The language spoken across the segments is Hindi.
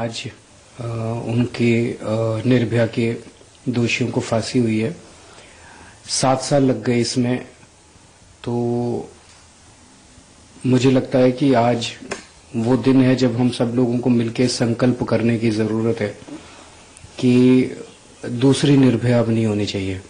आज उनके निर्भया के दोषियों को फांसी हुई है। सात साल लग गए इसमें तो मुझे लगता है कि आज वो दिन है जब हम सब लोगों को मिलकर संकल्प करने की ज़रूरत है कि दूसरी निर्भया अब नहीं होनी चाहिए।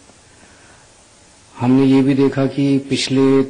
हमने ये भी देखा कि पिछले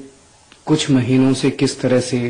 कुछ महीनों से किस तरह से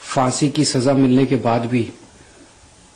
फांसी की सजा मिलने के बाद भी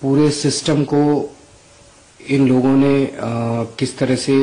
पूरे सिस्टम को इन लोगों ने अ, किस तरह से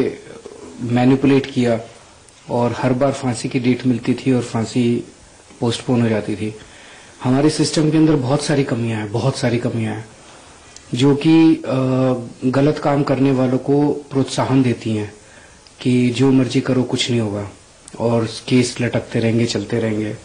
मैनिपुलेट किया और हर बार फांसी की डेट मिलती थी और फांसी पोस्टपोन हो जाती थी। हमारे सिस्टम के अंदर बहुत सारी कमियाँ हैं बहुत सारी कमियाँ हैं जो कि गलत काम करने वालों को प्रोत्साहन देती हैं कि जो मर्ज़ी करो कुछ नहीं होगा और केस लटकते रहेंगे चलते रहेंगे।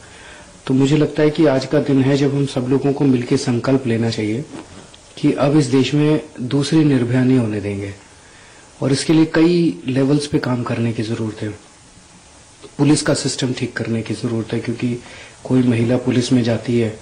तो मुझे लगता है कि आज का दिन है जब हम सब लोगों को मिलकर संकल्प लेना चाहिए कि अब इस देश में दूसरे निर्भया नहीं होने देंगे। और इसके लिए कई लेवल्स पे काम करने की ज़रूरत है। पुलिस का सिस्टम ठीक करने की ज़रूरत है, क्योंकि कोई महिला पुलिस में जाती है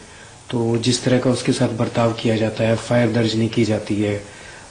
तो जिस तरह का उसके साथ बर्ताव किया जाता है फायर दर्ज नहीं की जाती है,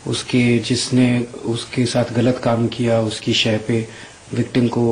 उसके जिसने, उसके साथ गलत काम किया, उसकी शय पे विक्टिम को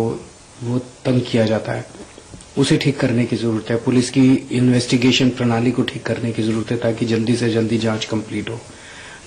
वो तंग किया जाता है। उसे ठीक करने की ज़रूरत है। पुलिस की इन्वेस्टिगेशन प्रणाली को ठीक करने की ज़रूरत है ताकि जल्दी से जल्दी जाँच कंप्लीट हो।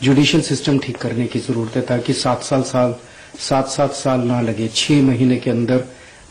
जुडिशियल सिस्टम ठीक करने की ज़रूरत है ताकि सात साल साल, सात सात साल ना लगे। छह महीने के अंदर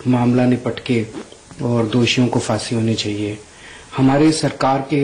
मामला निपट के और दोषियों को फांसी होनी चाहिए। हमारे सरकार के,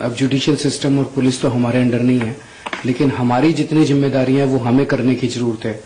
अब जुडिशियल सिस्टम और पुलिस तो हमारे अंडर नहीं है, लेकिन हमारी जितनी जिम्मेदारियाँ वो हमें करने की ज़रूरत है।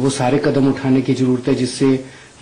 वो सारे कदम उठाने की ज़रूरत है जिससे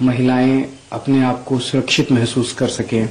महिलाएँ अपने आप को सुरक्षित महसूस कर सकें।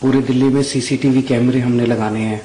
पूरी दिल्ली में सीसीटीवी कैमरे हमने लगाने हैं,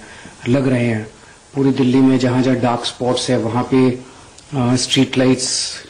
लग रहे हैं। पूरी दिल्ली में जहाँ जहाँ डार्क स्पॉट्स है, वहाँ पे स्ट्रीट लाइट्स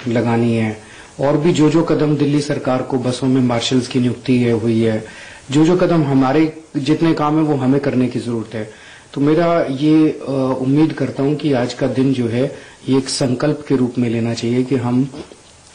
लगानी है। और भी जो जो कदम दिल्ली सरकार को बसों में मार्शल्स की नियुक्ति है, हुई है। जो जो कदम हमारे, जितने काम है वो हमें करने की ज़रूरत है। तो मेरा ये उम्मीद करता हूँ कि आज का दिन जो है, ये एक संकल्प के रूप में लेना चाहिए कि हम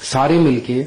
सारे मिलके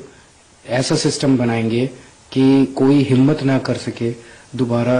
ऐसा सिस्टम बनाएँगे कि कोई हिम्मत ना कर सके, दोबारा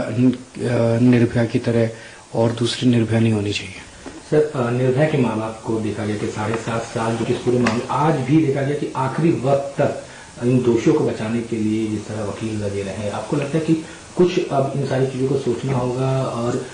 निर्भया की तरह और दूसरी निर्भया नहीं होनी चाहिए। सर निर्भया के मामला को देखा गया कि साढ़े सात साल जो कि पूरे मामले, आज भी देखा गया कि आखिरी वक्त तक इन दोषियों को बचाने के लिए जिस तरह वकील लगे रहे आपको लगता है कि कुछ अब इन सारी चीज़ों को सोचना होगा और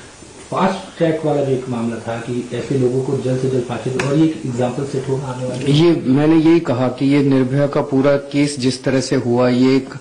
फास्ट ट्रैक वाला जो एक मामला था कि ऐसे लोगों को जल्द से जल्द फांसी और ये एक एग्ज़ाम्पल सेट होगा आने वाले ये मैंने यही कहा कि ये निर्भया का पूरा केस जिस तरह से हुआ ये एक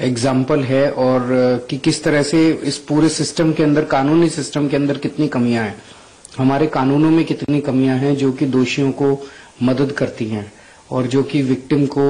एग्ज़ाम्पल है और कि किस तरह से इस पूरे सिस्टम के अंदर कानूनी सिस्टम के अंदर कितनी कमियाँ हैं। हमारे कानूनों में कितनी कमियाँ हैं जो कि दोषियों को मदद करती हैं और जो कि विक्टिम को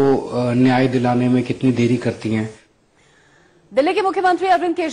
न्याय दिलाने में कितनी देरी करती हैं। दिल्ली के मुख्यमंत्री अरविंद केजरीवाल